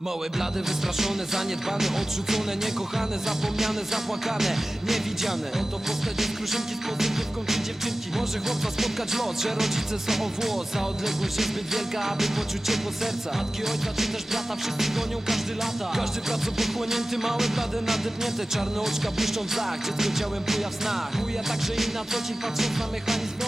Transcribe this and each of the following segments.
Małe, blade, wystraszone, zaniedbane, odrzucone, niekochane, zapomniane, zapłakane, niewidziane. Oto postać z kruszynki z pozytywką czy dziewczynki. Może chłopca spotkać los, że rodzice są o włos odległość jest zbyt wielka, aby poczuć ciepło serca. Matki, ojca czy też brata, wszyscy gonią, każdy lata. Każdy pracą pochłonięty, małe, blade, nadepnięte Czarne oczka błyszczą w zach, dziecko ciałem buja w snach. Także i na co dzień patrząc na mechanizm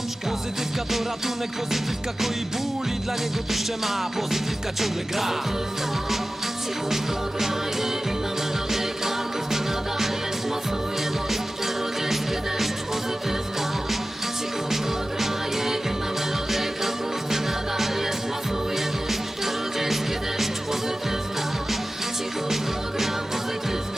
to ratunek, pozytywka koi ból I dla niego duszę ma, pozytywka ciągle gra.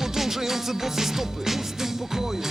Podążające bose stopy W pustym pokoju,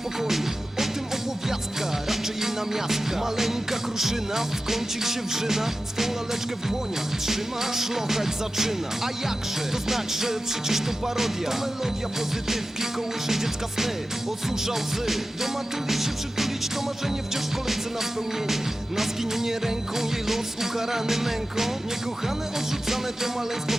spokoju O tym opowiastka, raczej jej namiastka Maleńka kruszyna, w kącik się wrzyna. Swą laleczkę w dłoniach trzyma, szlochać zaczyna. A jakże, to znak, że przecież to parodia. To melodia pozytywki, kołysze dziecka sny. Osusza łzy, do matuli się przytulić To marzenie wciąż w kolejce na spełnienie. Na zginienie ręką, jej los ukarany męką. Niekochane, odrzucane, te maleństwo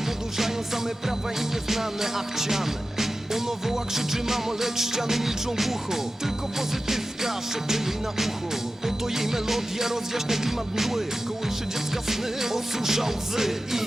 podążają Same prawa im nieznane, a chciane ono woła, krzyczy mamo, lecz ściany milczą głucho Tylko pozytywka szepcze jej na ucho Oto jej melodia rozjaśnia klimat mgły Kołysze dziecka sny, osusza łzy i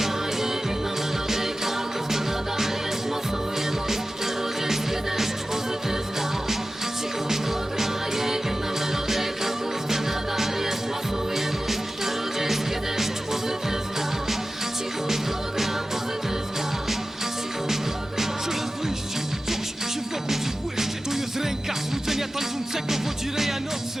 w odzireja nocy.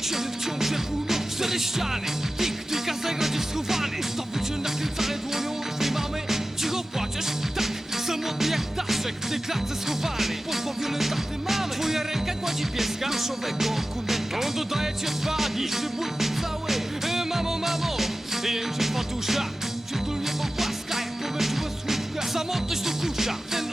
Księżyc w ciąże północy. Cztery ściany, tik, tylko zagrać jest schowany. Wycie nakręcane dłonią różnej mamy. Cicho płaczesz, tak, samotny jak daszek. W tej klatce schowany, pozbawiony taty mamy. Twoja ręka gładzi pieska. Pluszowego kundeka a on dodaje ci odwagi Że ból cały? E, Mamo, mamo. Jęczy patusza Przytulnie pogłaska? Jak pomęczyło słówka Samotność to kusza Ten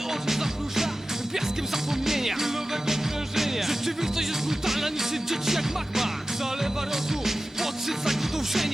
oczy zaplusza Piaskiem zapomnienia. Chwilowego krążenia Rzeczywistość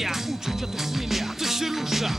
dążenia Uczucia topnienia Coś się rusza.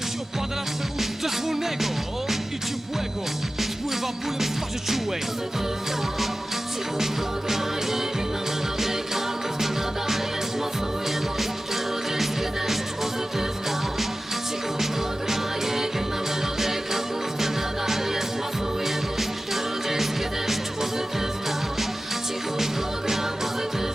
Coś opada na twe usta Coś wolnego. I ciepłego. Spływa bólem z twarzy czułej